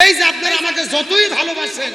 এই যে আপনারা আমাকে যতই ভালোবাসেন,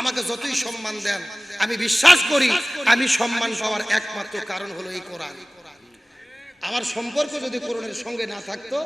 আমাকে যতই সম্মান দেন, আমি বিশ্বাস করি, আমি সম্মান পাওয়ার একমাত্র কারণ হলো এই কোরআন। আমার সম্পর্ক যদি কোরআনের সঙ্গে না থাকতো,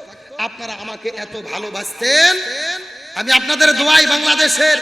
আপনারা আমাকে এত ভালোবাসতেন। আমি আপনাদের দোয়াই বাংলাদেশের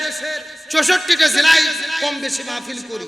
চৌষট্টিটা জেলায় কম বেশি মাহফিল করি।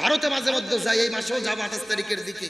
ভারতে মাঝে মধ্যে যাই, এই মাসেও যাব আঠাশ তারিখের দিকে।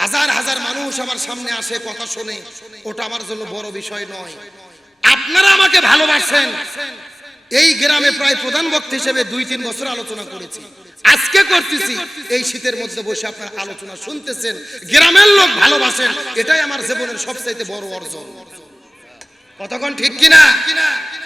হাজার হাজার মানুষ আমার সামনে আসে, কথা শোনে। ওটা আমার জন্য বড় বিষয় নয়। আপনারা আমাকে ভালোবাসেন। এই গ্রামে প্রায় প্রধান বক্তা হিসেবে দুই তিন বছর আলোচনা করেছি। আজকে করতেছি। এই শীতের মধ্যে বসে আপনার আলোচনা শুনতেছেন। গ্রামের লোক ভালোবাসেন। এটাই আমার জীবনের সবচাইতে বড় অর্জন। কতক্ষণ ঠিক কিনা?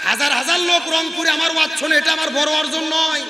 হাজার হাজার লোক রংপুরে আমার ওয়াজ এটা আমার বড় অর্জন নয়।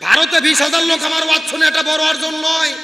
ভারতে বিশ হাজার লোক আমার ওয়াজ এটা বড় অর্জন নয়।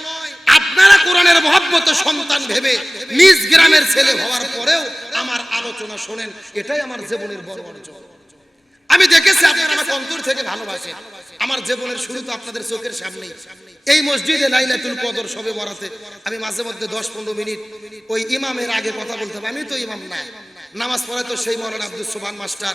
আপনারা কোরআনের মহব্বত সন্তান ভেবে নিজ গ্রামের ছেলে হওয়ার পরেও আমার আলোচনা শোনেন, এটাই আমার জীবনের বড় অর্জন। আমি দেখেছি আপনারা আমাকে অন্তর থেকে ভালোবাসেন। আমার জীবনের শুরু তো আপনাদের চোখের সামনেই। এই মসজিদে লাইলাতুল কদর সবে বরাতে আমি মাঝে মধ্যে দশ পনেরো মিনিট ওই ইমামের আগে কথা বলতাম আমি তো ইমাম না। নামাজ পড়ে তো সেই মৌলানা আব্দুল সোবান মাস্টার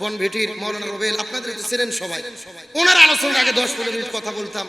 বনভেটির মৌলানা রবেল, আপনাদের ছিলেন সবাই। ওনার আলোচনার আগে দশ পনেরো মিনিট কথা বলতাম।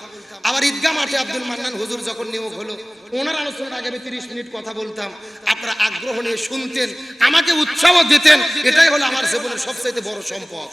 আবার ঈদগা মাঠে আব্দুল মান্নান হুজুর যখন নিয়োগ হলো, ওনার আলোচনার আগে আমি তিরিশ মিনিট কথা বলতাম। আপনারা আগ্রহ নিয়ে শুনতেন, আমাকে উৎসাহ দিতেন, এটাই হলো আমার জীবনের সবচাইতে বড় সম্পদ।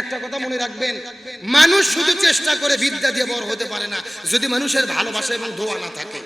একটা কথা মনে রাখবেন, মানুষ শুধু চেষ্টা করে বিদ্যা দিয়ে বড় হতে পারে না, যদি মানুষের ভালোবাসা এবং দোয়া না থাকে।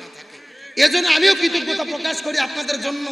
এজন্য আমিও কৃতজ্ঞতা প্রকাশ করি আপনাদের জন্য।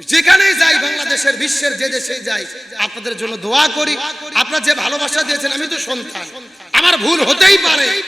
যেখানে যাই, বাংলাদেশের বিশ্বের যে দেশে যাই, আপনাদের জন্য দোয়া করি। আপনারা যে ভালোবাসা দিয়েছেন, আমি তো সন্তান। আমার ভুল হতেই পারে।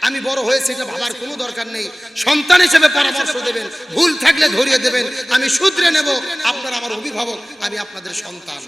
আমি বড় হয়েছি, এটা ভাবার কোনো দরকার নেই। সন্তান হিসেবে পরামর্শ দেবেন, ভুল থাকলে ধরিয়ে দেবেন। আমি শুধরে নেব, আপনার আমার অভিভাবক, আমি আপনাদের সন্তান।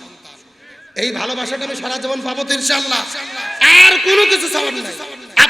এই ভালোবাসাটা আমি সারা জীবন পাবো তো ইনশাআল্লাহ। আর কোনো কিছু চাওয়ার নাই।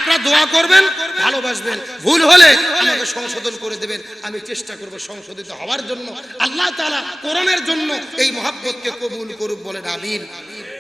আপনারা দোয়া করবেন, ভালোবাসবেন। ভুল হলে আমাকে সংশোধন করে দেবেন। আমি চেষ্টা করব সংশোধিত হওয়ার জন্য, আল্লাহ তালা কোরআনের জন্য এই মহাব্বতকে কবুল করুক বলে আমিন।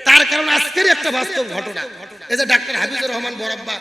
তার কারণ আজকের একটা বাস্তব ঘটনা। এই যে ডাক্তার হাবিজুর রহমান বরাব্বা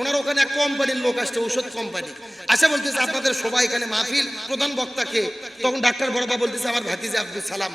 ওনার ওখানে এক কোম্পানির লোক আসছে, ঔষধ কোম্পানি আচ্ছা বলতেছে, আপনাদের সবাই এখানে মাহফিল প্রধান বক্তাকে। তখন ডাক্তার বড়বা বলতেছে, আমার ভাতিজে আব্দুল সালাম।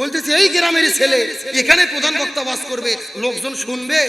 বলতেছে, এই গ্রামের ছেলে, এখানে প্রধান বক্তা বাস করবে, লোকজন শুনবে।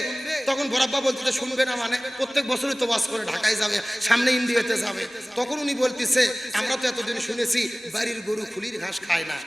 তখন বরাব্বা বলতেছে, শুনবে না মানে প্রত্যেক বছরই তো বাস করে, ঢাকায় যাবে, সামনে ইন্ডিয়াতে যাবে। তখন উনি বলতেছে, আমরা তো এতদিন শুনেছি, বাড়ির গরু খুলির ঘাস খায় না।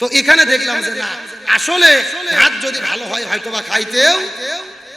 তো এখানে দেখলাম যে না, আসলে ঘাস যদি ভালো হয় হয়তো বা খাইতেও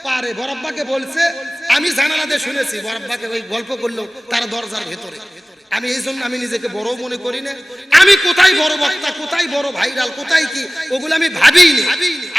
পারে। বরাব্বাকে বলছে আমি জানালাতে শুনেছি বরাব্বাকে ওই গল্প করল তার দরজার ভেতরে। আমি এই জন্য আমি নিজেকে বড় মনে করি না। আমি কোথায় বড় বক্তা, কোথায় বড় ভাইরাল, কোথায় কি, ওগুলো আমি ভাবিনি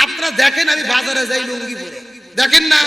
আপনারা দেখেন আমি বাজারে যাই লুঙ্গি পরে। দেখেন না,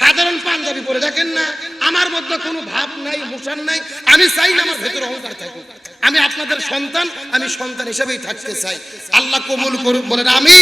সাধারণ পাঞ্জাবি পরে। দেখেন না, আমার মধ্যে কোনো ভাব নাই, মোশান নাই। আমি চাই না আমার ভেতরে অহংকার থাকুক। আমি আপনাদের সন্তান, আমি সন্তান হিসেবেই থাকতে চাই। আল্লাহ কবুল করুক, বলেন আমি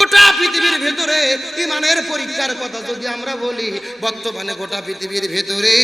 গোটা পৃথিবীর ভেতরে ইমানের পরীক্ষার কথা যদি আমরা বলি, বর্তমানে গোটা পৃথিবীর ভেতরে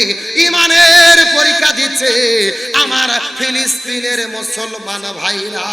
ইমানের পরীক্ষা দিচ্ছে আমার ফিলিস্তিনের মুসলমান ভাইরা।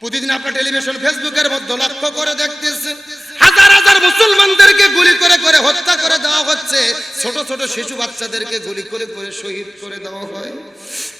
প্রতিদিন আপনার টেলিভিশন, ফেসবুকের মধ্যে লক্ষ্য করে দেখতেছেন হাজার হাজার মুসলমানদেরকে গুলি করে করে হত্যা করে দেওয়া হচ্ছে। ছোট ছোট শিশু বাচ্চাদেরকে গুলি করে করে শহীদ করে দেওয়া হয়।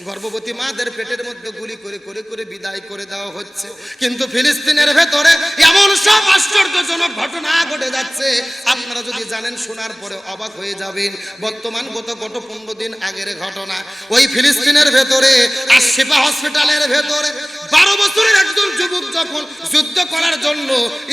গর্ভবতী মাদের পেটের মধ্যে গুলি করে করে করে বিদায় করে দেওয়া হচ্ছে। কিন্তু ফিলিস্তিনের ভেতরে এমন সব আশ্চর্যজনক ঘটনা ঘটে যাচ্ছে। আপনারা যদি জানেন, শোনার পরে অবাক হয়ে যাবেন। বর্তমান গত গত পনেরো দিন আগের ঘটনা। ওই ফিলিস্তিনের ভেতরে আর শিপা হসপিটালের ভেতরে বারো বছরের একজন যুবক যখন যুদ্ধ করার জন্য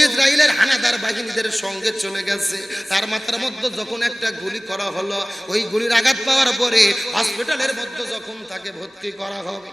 ইসরায়েলের হানাদার বাহিনীদের সঙ্গে চলে গেছে, তার মাথার মধ্যে যখন একটা গুলি করা হলো, ওই গুলির আঘাত পাওয়ার পরে হসপিটালের মধ্যে যখন তাকে ভর্তি করা হবে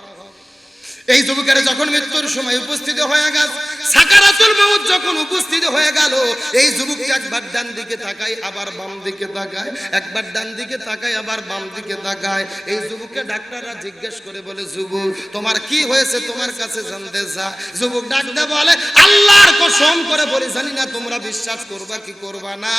এই যুবকের যখন মৃত্যুর সময় উপস্থিত হয়ে গেল, সাকারাতুল মাউত যখন উপস্থিত হয়ে গেল, এই যুবকটা একবার ডান দিকে তাকায়, আবার বাম দিকে তাকায়, একবার ডান দিকে তাকায়, আবার বাম দিকে তাকায়। এই যুবককে ডাক্তাররা জিজ্ঞেস করে বলে, যুবক, তোমার কি হয়েছে? তোমার কাছে জানতে চা যুবক ডাকতে বলে, আল্লাহর কসম করে বলে, জানি না তোমরা বিশ্বাস করবা কি করবা না।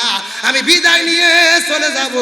আমি বিদায় নিয়ে চলে যাব,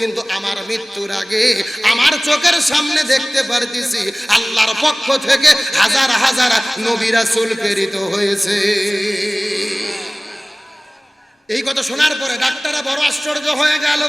কিন্তু আমার মৃত্যুর আগে আমার চোখের সামনে দেখতে পারতেছি, আল্লাহর পক্ষ থেকে হাজার হাজার নবী রাসূল প্রেরিত হয়েছে। এই কথা শোনার পরে ডাক্তাররা বড় আশ্চর্য হয়ে গেল।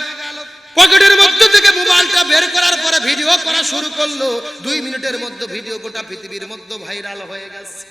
পকেটের মধ্যে থেকে মোবাইলটা বের করার পরে ভিডিও করা শুরু করল। দুই মিনিটের মধ্যে ভিডিও গোটা পৃথিবীর মধ্যে ভাইরাল হয়ে গেছে।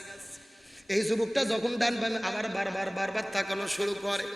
এই যুবকটা যখন ডান আবার বারবার বারবার তাকানো শুরু করে।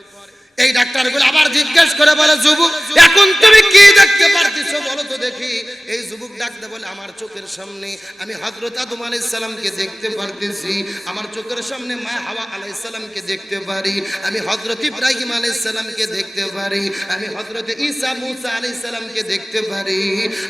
এই ডাক্তারগুলো আবার জিজ্ঞেস করে বলে, যুবক, এখন তুমি কি দেখতে পারতেছো বলো তো দেখি। এই যুবক ডাকতে বলে, আমার চোখের সামনে আমি হযরত আদম আলাইহিস সালামকে দেখতে পারতেছি। আমার চোখের সামনে মা হাওয়া আলাইহিস সালামকে দেখতে পারি। আমি হযরত ইব্রাহিম আলাইহিস সালামকে দেখতে পারি। আমি হযরত ঈসা মুসা আলাইহিস সালামকে দেখতে পারি।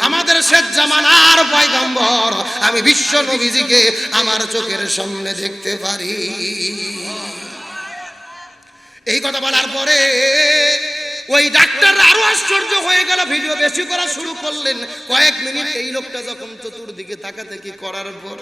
আমাদের শেষ জামানার পয়গম্বর, আমি বিশ্ব নবীজিকে আমার চোখের সামনে দেখতে পারি। এই কথা বলার পরে ওই ডাক্তার আরও আশ্চর্য হয়ে গেল। ভিডিও বেশি করা শুরু করলেন। কয়েক মিনিট এই লোকটা যখন চতুর্দিকে তাকাতে কি করার পর,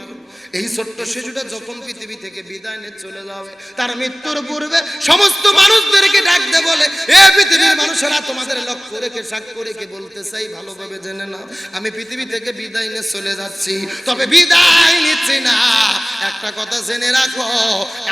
এই ছোট্ট শিশুটা যখন পৃথিবী থেকে বিদায় নিয়ে চলে যাবে, তার মৃত্যুর পূর্বে সমস্ত মানুষদেরকে ডাকতে বলে, এ পৃথিবীর মানুষেরা, তোমাদের লক্ষ্য রেখে, সাক্ষ্য রেখে বলতে চাই, ভালোভাবে জেনে নাও, আমি পৃথিবী থেকে বিদায় নিয়ে চলে যাচ্ছি। তবে বিদায় নিচ্ছি না। একটা কথা জেনে রাখো,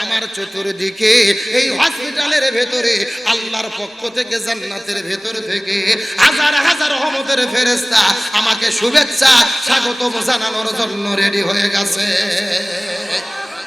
আমার চতুর্দিকে এই হসপিটালের ভেতরে আল্লাহর পক্ষ থেকে জান্নাতের ভেতর থেকে হাজার হাজার রহমতের ফেরেশতা আমাকে শুভেচ্ছা স্বাগত জানানোর জন্য রেডি হয়ে গেছে।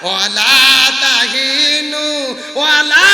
ওয়ালা তাহিনু, ওয়ালা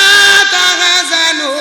তাহজানু,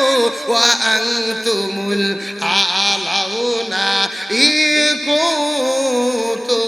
ওয়া আনতুমুল আলাউনা ইকুতু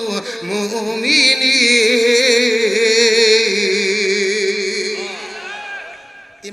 মুমিনিন।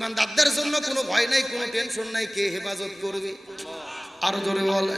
ইমানদারদের জন্য কোনো ভয় নাই, কোনো টেনশন নাই, কে হেফাজত করবে? আরও জোরে বলে।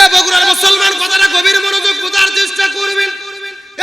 এ বগুড়ার মুসলমান কথাটা গভীর মনোযোগ বোঝার চেষ্টা করবেন?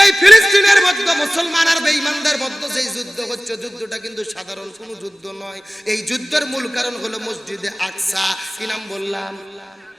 এই ফিলিস্তিনের মধ্যে মুসলমান আর বেঈমানদের মধ্যে সেই যুদ্ধ হচ্ছে, যুদ্ধটা কিন্তু সাধারণ কোনো যুদ্ধ নয়। এই যুদ্ধের মূল কারণ হলো মসজিদে আকসা। কি নাম বললাম?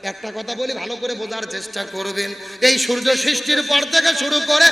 একটা কথা বলি, ভালো করে বোঝার চেষ্টা করবেন। এই সূর্য সৃষ্টির পর থেকে শুরু করে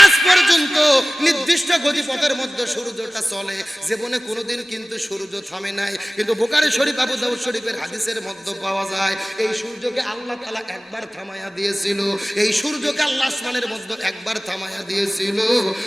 আজ পর্যন্ত নির্দিষ্ট গতিপথের মধ্যে সূর্যটা চলে। জীবনে কোনোদিন কিন্তু সূর্য থামে নাই। কিন্তু বোকারে শরীফ, আবু দাউদ শরীফের হাদিসের মধ্যে পাওয়া যায়, এই সূর্যকে আল্লাহ তাআলা একবার থামায়া দিয়েছিল। এই সূর্যকে আল্লাহ আসমানের মধ্যে একবার থামায়া দিয়েছিল।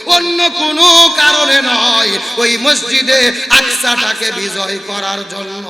অন্য কোনো কারণে নয়, ওই মসজিদে আকসাটাকে বিজয় করার জন্য।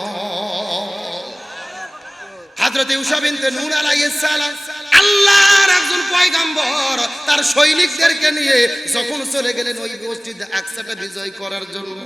হযরত ইউসা বিনতে নূর আলাইহিস সালাম আল্লাহর একজন পয়গাম্বর তার সৈনিকদেরকে নিয়ে যখন চলে গেলেন ওই গোষ্ঠীর একসাথে বিজয় করার জন্য,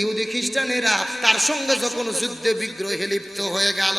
ইহুদি খ্রিস্টানেরা তার সঙ্গে যখন যুদ্ধে বিগ্রহে লিপ্ত হয়ে গেল।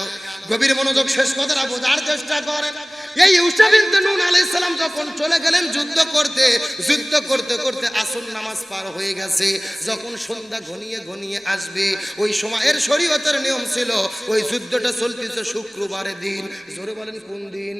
গভীর মনোযোগ শেষ কথাটা বোঝার চেষ্টা করেন এই ইউসা বিনতে নুন আলাইহিস সালাম যখন চলে গেলেন যুদ্ধ করতে যুদ্ধ করতে করতে আসর নামাজ পার হয়ে গেছে। যখন সন্ধ্যা ঘনিয়ে ঘনিয়ে আসবে, ওই সময়ের শরীয়তের নিয়ম ছিল, ওই যুদ্ধটা চলতেছে শুক্রবারের দিন। জোরে বলেন কোন দিন?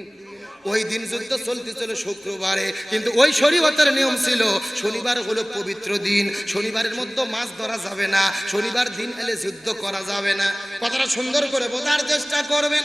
ওই দিন যুদ্ধ চলতেছিল শুক্রবারে, কিন্তু ওই শরীয়তের নিয়ম ছিল, শনিবার হলো পবিত্র দিন, শনিবারের মধ্যে মাছ ধরা যাবে না, শনিবার দিন এলে যুদ্ধ করা যাবে না। কথাটা সুন্দর করে বোঝার চেষ্টা করবেন।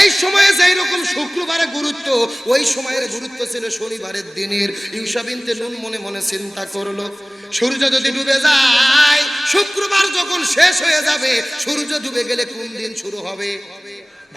এই সময়ে যেই রকম শুক্রবারে গুরুত্ব, ওই সময়ের গুরুত্ব ছিল শনিবারের দিনের। ইউসাবিনতে নুন মনে মনে চিন্তা করল, সূর্য যদি ডুবে যায়, শুক্রবার যখন শেষ হয়ে যাবে, সূর্য ডুবে গেলে কোন দিন শুরু হবে?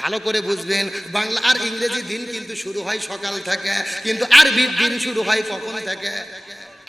ভালো করে বুঝবেন। বাংলা আর ইংরেজি দিন কিন্তু শুরু হয় সকাল থেকে, কিন্তু আরবির দিন শুরু হয় কখন থেকে?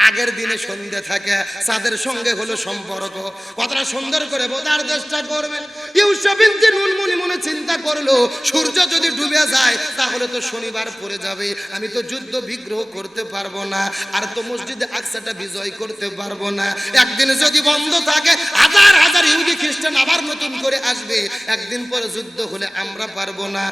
আগের দিনে সন্ধে থাকে চাঁদের সঙ্গে হলো সম্পর্ক। কথাটা সুন্দর করে বোঝার চেষ্টা করবেন। ইউসুফিনকে নুনমুনি মনে চিন্তা করল, সূর্য যদি ডুবে যায়, তাহলে তো শনিবার পড়ে যাবে। আমি তো যুদ্ধ বিগ্রহ করতে পারব না, আর তো মসজিদে আকসাটা বিজয় করতে পারব না। একদিন যদি বন্ধ থাকে, হাজার হাজার ইহুদি খ্রিস্টান আবার নতুন করে আসবে। একদিন পরে যুদ্ধ হলে আমরা পারব না।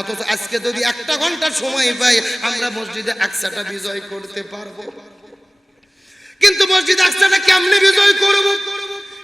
অথচ আজকে যদি একটা ঘণ্টা সময় পাই, আমরা মসজিদে আকসাটা বিজয় করতে পারব। কিন্তু মসজিদ আকসাটা কেমনে বিজয় করব?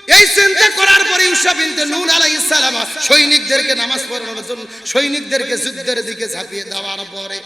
এই চিন্তা করার পরে ইউসা বিনতে নূন আলাইহিস সালাম সৈনিকদেরকে নামাজ পড়ানোর জন্য, সৈনিকদেরকে যুদ্ধের দিকে ঝাঁপিয়ে দেওয়ার পরে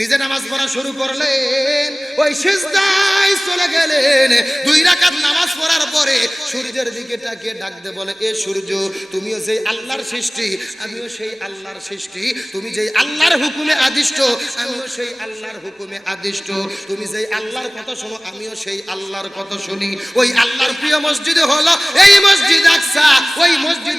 নিজে নামাজ পড়া শুরু করলেন। ওই সিজদায় চলে গেলেন। দুই রাকাত নামাজ পড়ার পরে সূর্যের দিকে তাকিয়ে ডাকতে বলে, এ সূর্য, তুমিও সেই আল্লাহর সৃষ্টি, আমিও সেই আল্লাহর সৃষ্টি। তুমি যেই আল্লাহর হুকুমে আদিষ্ট, আমিও সেই আল্লাহর হুকুমে আদিষ্ট। তুমি যেই আল্লাহর কথা শোনো, আমিও সেই আল্লাহর কথা শুনি। ওই আল্লাহর প্রিয় মসজিদে হলো এই মসজিদ আকসা, ওই মসজিদ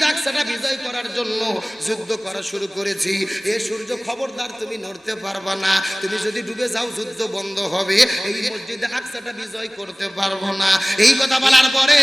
আকসাটা বিজয় করার জন্য যুদ্ধ করা শুরু করেছি। এ সূর্য খবরদার, তুমি নড়তে পারবা না। তুমি যদি ডুবে যাও, যুদ্ধ বন্ধ হবে। এই মসজিদে আকসাটা বিজয় করতে পারব না। এই কথা বলার পরে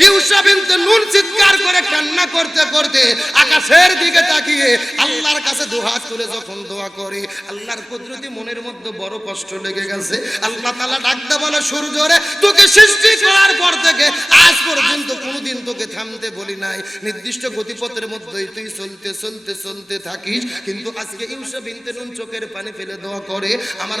ইউসা বিনতে নুন চিৎকার করে কান্না করতে করতে আকাশের দিকে তাকিয়ে আল্লাহর কাছে দুহাত তুলে যখন দোয়া করে, আল্লাহর কুদরতি মনের মধ্যে বড় কষ্ট লেগে গেছে। আল্লাহ তাআলা ডাকতে বলে, সূর্য রে, তোকে সৃষ্টি করার পর থেকে আজ পর্যন্ত কোনোদিন তোকে থামতে বলি নাই। নির্দিষ্ট গতিপথের মধ্যেই তুই চলতে চলতে চলতে থাকিস। কিন্তু আজকে ইউসুফ বিনতে নুন চোখের পানি ফেলে দোয়া করে, আমার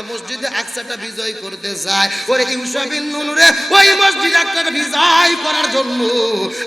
মসজিদে আকসাটা বিজয় করতে যায়। ওরে ইউসুফ বিন নুন রে, ওই মসজিদ আকসাটা বিজয় করার জন্য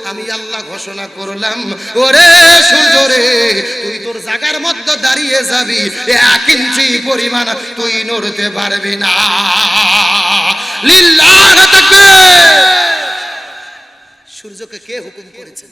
আমি আল্লাহ ঘোষণা করলাম। ওরে সূর্য রে, তুই তোর জায়গার মধ্যে দাঁড়িয়ে যাবি। এক ইঞ্চি পরিমাণ তুই নড়তে পারবি না। লিল্লাহ তাকবীর সূর্যকে কে হুকুম করেছেন?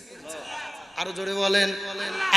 আরও জোরে বলেন।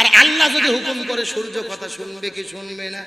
আর আল্লাহ যদি হুকুম করে, সূর্য কথা শুনবে কি শুনবে না?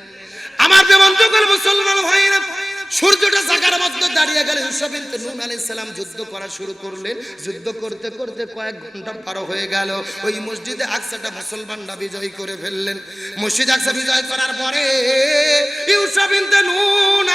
আমার যেমন মুসলমান হয় ভাইরা সূর্যটা জাগার মধ্যে দাঁড়িয়ে গেলে। ইউসুফ বিনতে নূন আলাইহিস সালাম যুদ্ধ করা শুরু করলেন। যুদ্ধ করতে করতে কয়েক ঘণ্টা পার হয়ে গেল। ওই মসজিদে আকসাটা মুসলমানরা বিজয় করে ফেললেন। মসজিদ আকসা বিজয় করার পরে ইউসুফ বিনতে নূন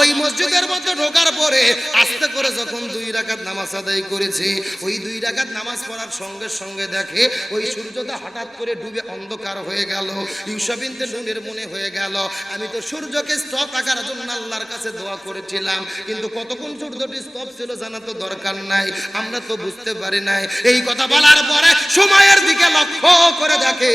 ওই মসজিদের মধ্যে ঢোকার পরে আস্তে করে যখন দুই রাকাত নামাজ আদায় করেছে, ওই দুই রাকাত নামাজ পড়ার সঙ্গে সঙ্গে দেখে ওই সূর্যটা হঠাৎ করে ডুবে অন্ধকার হয়ে গেল। ইউসুফ বিনতে নুনের মনে হয়ে গেল, আমি তো সূর্যকে স্তব রাখার জন্য আল্লাহর কাছে দোয়া করেছিলাম। কিন্তু কতক্ষণ সূর্যটি স্তব ছিল জানা তো দরকার নাই। আমরা তো বুঝতে পারি নাই। এই কথা বলার পরে সময়ের দিকে লক্ষ্য করে দেখে,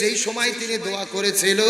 যেই সময় তিনি দোয়া করেছিল,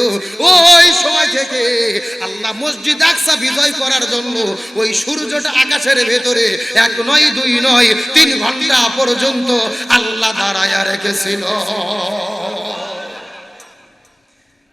ওই সময় থেকে আল্লাহ মসজিদ আকসা বিজয় করার জন্য ওই সূর্যটা আকাশের ভেতরে এক নয়, দুই নয়, তিন ঘণ্টা পর্যন্ত আল্লাহ দাঁড়ায়া রেখেছিল।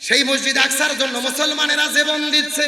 সেই মসজিদ আকসার জন্য মুসলমানেরা জীবন দিচ্ছে।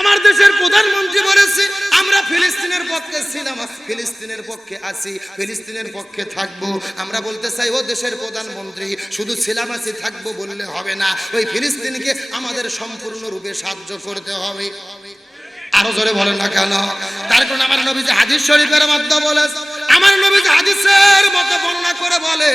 আমার দেশের প্রধানমন্ত্রী বলেছে, আমরা ফিলিস্তিনের পক্ষে ছিলাম ফিলিস্তিনের পক্ষে আছি, ফিলিস্তিনের পক্ষে থাকব। আমরা বলতে চাই, ও দেশের প্রধানমন্ত্রী, শুধু ছিলাম আছি থাকব বললে হবে না। ওই ফিলিস্তিনকে আমাদের সম্পূর্ণরূপে সাহায্য করতে হবে। আরও জোরে বলেন না কেন? তার কারণ আমার নবী যে হাদিস শরীফের মধ্যে বলে, আমার নবী যে হাদিসের মতো বর্ণনা করে বলে,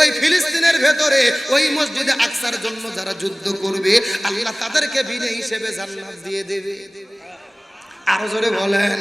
ওই ফিলিস্তিনের ভেতরে, ওই মসজিদে আকসার জন্য যারা যুদ্ধ করবে, আল্লাহ তাদেরকে বিনে হিসেবে জান্নাত দিয়ে দেবে। আরও জোরে বলেন।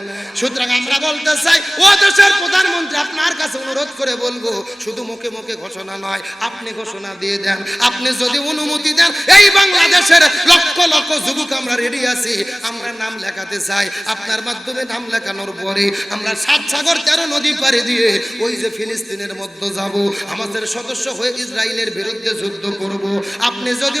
সুতরাং আমরা বলতে চাই, ও দেশের প্রধানমন্ত্রী, আপনার কাছে অনুরোধ করে বলব, শুধু মুখে মুখে ঘোষণা নয়, আপনি ঘোষণা দিয়ে দেন। আপনি যদি অনুমতি দেন, এই বাংলাদেশের লক্ষ লক্ষ যুবক আমরা রেডি আছি। আমরা নাম লেখাতে চাই, আপনার মাধ্যমে নাম লেখানোর পরে আমরা সাত সাগর তেরো নদী পাড়ি দিয়ে ওই যে ফিলিস্তিনের মধ্যে যাব। আমাদের সদস্য হয়ে ইসরায়েলের বিরুদ্ধে যুদ্ধ করব। আপনি যদি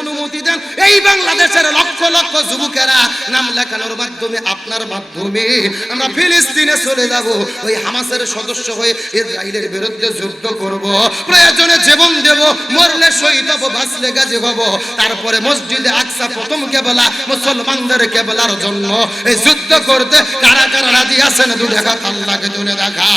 অনুমতি দেন, এই বাংলাদেশের লক্ষ লক্ষ যুবকেরা নাম লেখানোর মাধ্যমে আপনার মাধ্যমে আমরা ফিলিস্তিনে চলে যাব। ওই হামাসের সদস্য হয়ে ইসরায়েলের বিরুদ্ধে যুদ্ধ করব। প্রয়োজনে জীবন দেব, মরলে শহীদ হব, বাঁচলে গাজী হব। তারপরে মসজিদে আকসা প্রথম কেবলা, মুসলমানদের কেবলার জন্য। এই যুদ্ধ করতে কারা কারা রাজি আছেন দু দেখা আল্লাহকে তুলে দেখা।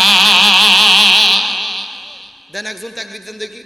দেন একজন তাকবির দেন দেখি।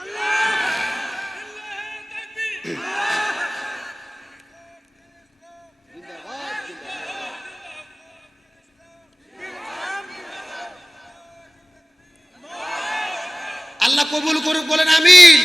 আল্লাহ কবুল করুক বলেন আমিন।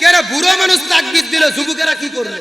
কেরা বুড়ো মানুষ তাকবির দিল, যুবকেরা কি করল?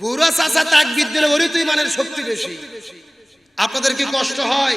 বুড়ো চাচা তাকবির দিলে ওরই তুই মানের শক্তি বেশি। আপনাদের কি কষ্ট হয়?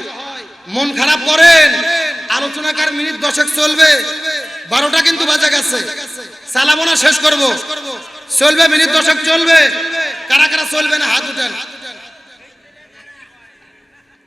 মন খারাপ করেন? আলোচনা কার মিনিট দশেক চলবে। বারোটা কিন্তু বাজে গেছে। সালামো না শেষ করব। চলবে, মিনিট দশেক চলবে। কারা কারা চলবে না হাত উঠেন।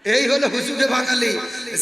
এই হলো হুজুরে বাঙালি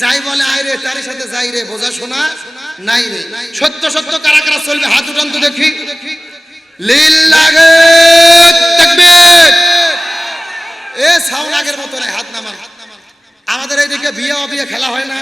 যাই বলে, আয় রে তার সাথে যাই রে, বোঝা শোনা নাই রে। সত্য সত্য, কারা কারা চলবে? হাত উঠান তো দেখি। লিল্লাহে তাকবীর এ সাউন্ড আগের মতো নাই, হাত নামান। আমাদের এইদিকে বিয়ে অবিয়ে খেলা হয় না।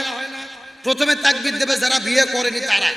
প্রথমে তাকবির দেবে যারা বিয়ে করেনি তারা।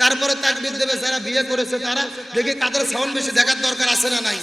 তারপরে তাকবির দেবে যারা বিয়ে করেছে তারা। দেখি তাদের সাউন্ড বেশি দেখার দরকার আছে না নাই।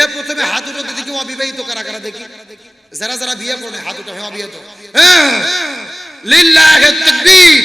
এ প্রথমে হাত উঠোতে দেখি, অবিবাহিত কারা কারা দেখি। যারা যারা বিয়ে করবে, হাত উঠে হ্যাঁ বিয়ে তো। তাকবীর।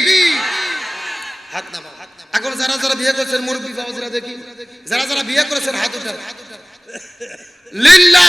হাত নামা এখন যারা যারা বিয়ে করছেন, মুরব্বী বাবাজিরা দেখি। যারা যারা বিয়ে করেছেন, হাত উঠান লিল্লাহ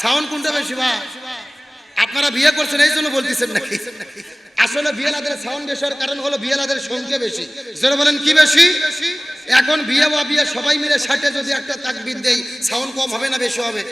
সাউন্ড কোনটা বেশি বা আপনারা বিয়ে করছেন, এই জন্য বলতেছেন নাকি? আসলে বিয়েলাদের সাউন্ড বেশি হওয়ার কারণ হলো বিয়েলাদের সংখ্যা বেশি। যারা বলেন, কি বেশি? এখন বিয়ে বা বিয়ে সবাই মিলে ষাটে যদি একটা তাকবির দেই সাউন্ড কম হবে না বেশি হবে?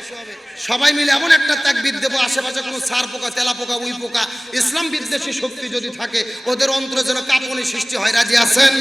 সবাই মিলে এমন একটা তাকবির দেবো, আশেপাশে কোনো সার পোকা, তেলা পোকা, উই পোকা, ইসলাম বিদ্বেষী শক্তি যদি থাকে, ওদের অন্তরে যেন কাঁপনি সৃষ্টি হয়, রাজি আছেন?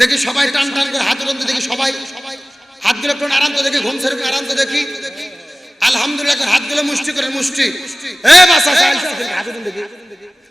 দেখি সবাই টান টান করে হাত উড়ন্ত দেখি সবাই। হাতগুলো একটু আরাম তো দেখি, ঘুম ছেড়ে আরাম তো দেখি। আলহামদুলিল্লাহ করে হাতগুলো মুষ্টি করে মুষ্টি এ বাসা হাত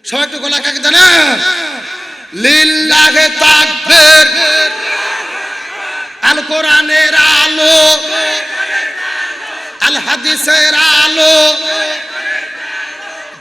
সবাই একটু গলা কাকে দেন লিল্লাহে তাকবীর আল কোরআনের আলো আল হাদিসের আলো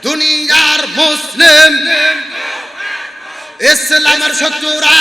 দুনিয়ার মুসলিম ইসলামের শত্রুরা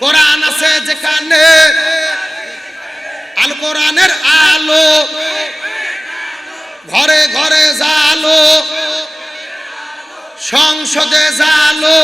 কোরআন আছে যেখানে আল কোরআনের আলো। ঘরে ঘরে জালো। সংসদে জালো।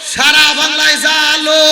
সারা বাংলায় জালো।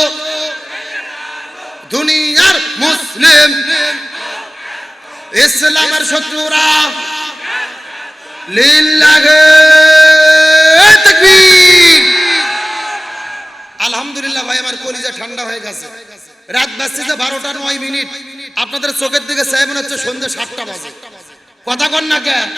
দুনিয়ার মুসলিম। ইসলামের শত্রুরা। লিল্লাহে তাকবীর। আলহামদুলিল্লাহ ভাই, আমার কলিজা ঠান্ডা হয়ে গেছে। রাত বাজছে বারোটা নয় মিনিট। আপনাদের চোখের দিকে চাই মনে হচ্ছে সন্ধ্যে সাতটা বাজে। কথা কন না কেন?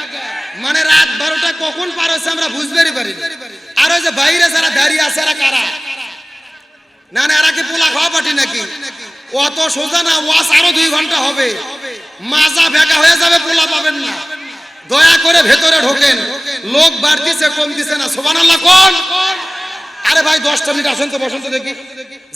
মানে রাত বারোটা কখন পার হচ্ছে আমরা বুঝতেই পারি আর ওই যে বাইরে যারা দাঁড়িয়ে আছে, এরা কারা? না না, এরা কি পোলা খাওয়া পাটি নাকি? অত সোজা না ওয়াশ আরও দুই ঘণ্টা হবে। মাজা ভেকা হয়ে যাবে, পোলা পাবেন না। দয়া করে ভেতরে ঢোকেন। লোক বাড়তিছে, কমতিছে না। সোবান আল্লাহ কোন। আরে ভাই, দশটা মিনিট আসেন তো, বসেন তো দেখি।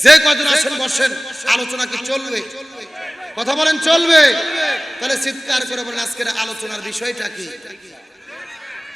যে কয়জন আসেন বসেন। আলোচনা কি চলবে? কথা বলেন, চলবে। তাহলে চিৎকার করে বলেন, আজকের আলোচনার বিষয়টা কি?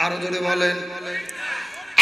আরও জোরে বলেন।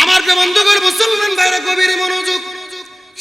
আমার প্রিয় বন্ধুগণ, মুসলমান ভাইরা গভীর মনোযোগ।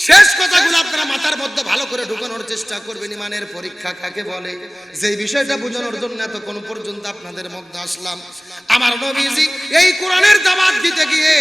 শেষ কথাগুলো আপনারা মাথার মধ্যে ভালো করে ঢুকানোর চেষ্টা করবেন, ইমানের পরীক্ষা কাকে বলে? যে বিষয়টা বোঝানোর জন্য এতক্ষণ পর্যন্ত আপনাদের মধ্যে আসলাম। আমার নবীজি এই কোরআনের দাবাত দিতে গিয়ে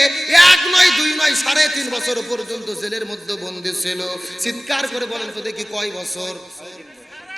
এক নয় দুই সাড়ে তিন বছর পর্যন্ত জেলের মধ্যে বন্দি ছিল। চিৎকার করে বলেন তো দেখি কয় বছর?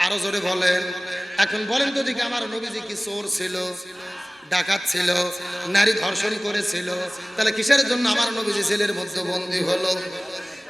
আরও জোরে বলেন। এখন বলেন তো দেখি আমার নবীজি কি চোর ছিল, ডাকাত ছিল, নারী ধর্ষণ করেছিল। তাহলে কিসের জন্য আমার নবীজি জেলের মধ্যে বন্দি হলো?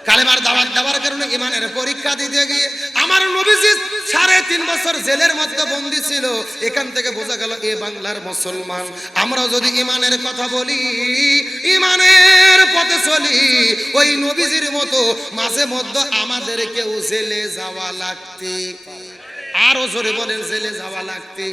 কালেমার দাওয়াত দেওয়ার কারণে ইমানের পরীক্ষা দিতে গিয়ে আমার নবীজি সাড়ে তিন বছর জেলের মধ্যে বন্দী ছিল। এখান থেকে বোঝা গেল এ বাংলার মুসলমান। আমরা যদি ইমানের কথা বলি ইমানের পথে চলি, ওই নবীজির মতো মাঝে মধ্যে আমাদেরকেও জেলে যাওয়া লাগতে আরও জোরে বলেন, জেলে যাওয়া লাগতে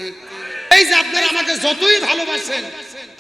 এই যে আপনারা আমাকে যতই ভালোবাসেন,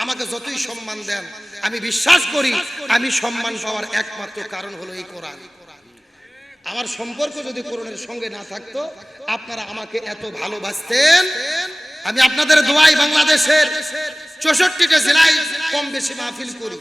আমাকে যতই সম্মান দেন আমি বিশ্বাস করি আমি সম্মান পাওয়ার একমাত্র কারণ হলো এই কোরআন। আমার সম্পর্ক যদি কোরআনের সঙ্গে না থাকতো আপনারা আমাকে এত ভালোবাসতেন। আমি আপনাদের দোয়াই বাংলাদেশের চৌষট্টিটা জেলায় কম বেশি মাহফিল করি।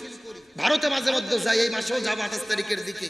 ভারতে মাঝে মধ্যে যাই এই মাসেও যাব আঠাশ তারিখের দিকে।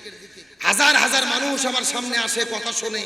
হাজার হাজার মানুষ আমার সামনে আসে কথা শোনে।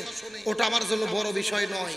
ওটা আমার জন্য বড় বিষয় নয়।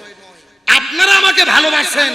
আপনারা আমাকে ভালোবাসেন।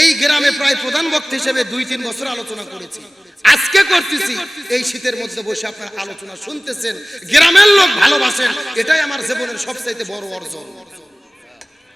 এই গ্রামে প্রায় প্রধান বক্তা হিসেবে দুই তিন বছর আলোচনা করেছি। আজকে করতেছি। এই শীতের মধ্যে বসে আপনার আলোচনা শুনতেছেন গ্রামের লোক ভালোবাসেন এটাই আমার জীবনের সবচাইতে বড় অর্জন।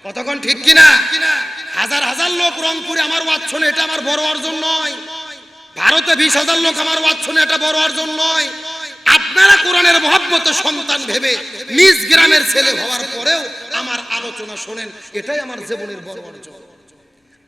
কতক্ষণ ঠিক কিনা? হাজার হাজার লোক রংপুরে আমার ওয়াজ শোনে এটা আমার বড় অর্জন নয়। ভারতে বিশ হাজার লোক আমার ওয়াজ শোনে এটা বড় অর্জন নয়। আপনারা কোরআনের মহব্বত সন্তান ভেবে নিজ গ্রামের ছেলে হওয়ার পরেও আমার আলোচনা শোনেন এটাই আমার জীবনের বড় অর্জন।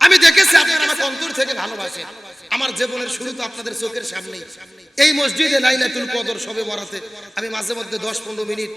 আমি দেখেছি আপনারা আমাকে অন্তর থেকে ভালোবাসেন। আমার জীবনের শুরু তো আপনাদের চোখের সামনেই। এই মসজিদে লাইলাতুল কদর সবে বরাতে। আমি মাঝে মধ্যে দশ পনেরো মিনিট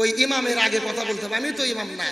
ওই ইমামের আগে কথা বলতে হবে আমি তো ইমাম না।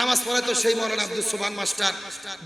নামাজ পড়ে তো সেই মৌলানা আব্দুল সোবান মাস্টার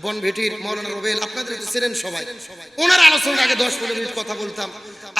বনভেটির মৌলানা রোবেল, আপনাদের ছিলেন সবাই। ওনার আলোচনার আগে দশ পনেরো মিনিট কথা বলতাম।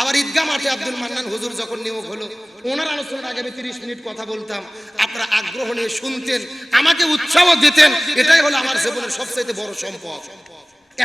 আবার ঈদগা মাঠে আব্দুল মান্নান হুজুর যখন নিয়োগ হলো, ওনার আলোচনার আগে আমি তিরিশ মিনিট কথা বলতাম। আপনারা আগ্রহ নিয়ে শুনতেন, আমাকে উৎসাহ দিতেন। এটাই হলো আমার জীবনের সবচাইতে বড় সম্পদ।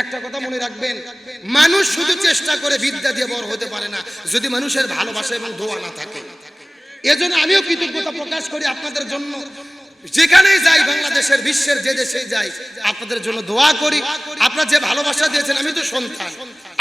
একটা কথা মনে রাখবেন, মানুষ শুধু চেষ্টা করে বিদ্যা দিয়ে বড় হতে পারে না, যদি মানুষের ভালোবাসা এবং দোয়া না থাকে। এজন্য আমিও কৃতজ্ঞতা প্রকাশ করি আপনাদের জন্য। যেখানেই যাই, বাংলাদেশের বিশ্বের যে দেশে যাই, আপনাদের জন্য দোয়া করি। আপনার যে ভালোবাসা দিয়েছেন, আমি তো সন্তান।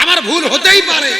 আমার ভুল হতেই পারে।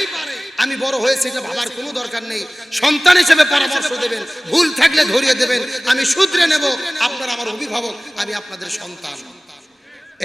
আমি বড় হয়েছি, এটা ভাবার কোনো দরকার নেই। সন্তান হিসেবে পরামর্শ দেবেন, ভুল থাকলে ধরিয়ে দেবেন। আমি শুধরে নেব, আপনার আমার অভিভাবক, আমি আপনাদের সন্তান।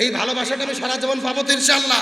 এই ভালোবাসাটা আমি সারা জীবন পাবো তো ইনশাআল্লাহ।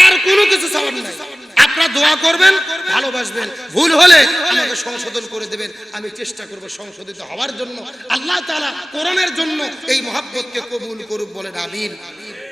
আর কোনো কিছু চাওয়ার নাই। আপনারা দোয়া করবেন, ভালোবাসবেন। ভুল হলে আমাকে সংশোধন করে দেবেন। আমি চেষ্টা করব সংশোধিত হওয়ার জন্য। আল্লাহ তালা কোরআনের জন্য এই মহাব্বতকে কবুল করুক বলে আমিন।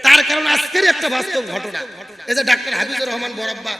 তার কারণ আজকের একটা বাস্তব ঘটনা। এই যে ডাক্তার হাবিজুর রহমান বরাব্বা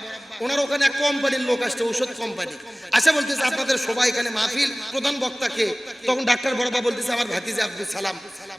ওনার ওখানে এক কোম্পানির লোক আসছে, ঔষধ কোম্পানি আচ্ছা বলতেছে, আপনাদের সবাই এখানে মাহফিল, প্রধান বক্তাকে তখন ডাক্তার বরাব্বা বলতেছে, আমার ভাতিজে আব্দুল সালাম।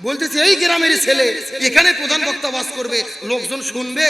বলতেছে, এই গ্রামেরই ছেলে, এখানে প্রধান বক্তা বাস করবে, লোকজন শুনবে?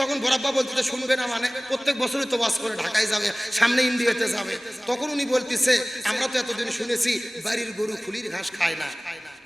তখন বরাব্বা বলতেছে, শুনবে না মানে প্রত্যেক বছরই তো বাস করে, ঢাকায় যাবে, সামনে ইন্ডিয়াতে যাবে। তখন উনি বলতেছে, আমরা তো এতদিন শুনেছি, বাড়ির গরু খুলির ঘাস খায় না।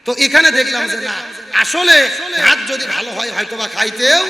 তো এখানে দেখলাম যে না, আসলে হাত যদি ভালো হয় হয়তো বা খাইতেও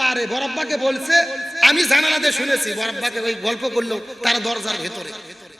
পারে। বরাব্বাকে বলছে আমি জানালাতে শুনেছি বরাব্বাকে ওই গল্প করল তার দরজার ভেতরে।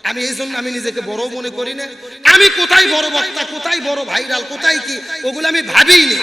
আমি এই জন্য আমি নিজেকে বড় মনে করি না। আমি কোথায় বড় বক্তা, কোথায় বড় ভাইরাল, কোথায় কি, ওগুলো আমি ভাবিনি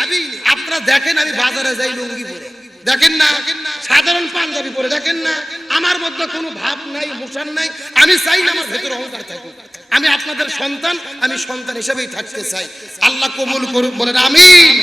আপনারা দেখেন আমি বাজারে যাই লুঙ্গি পরে। দেখেন না, সাধারণ পাঞ্জাবি পরে। দেখেন না, আমার মধ্যে কোনো ভাব নাই, মোশন নাই। আমি চাই না আমার ভেতরে অহংকার থাকুক। আমি আপনাদের সন্তান, আমি সন্তান হিসেবেই থাকতে চাই। আল্লাহ কবুল করুক, বলেন আমিন।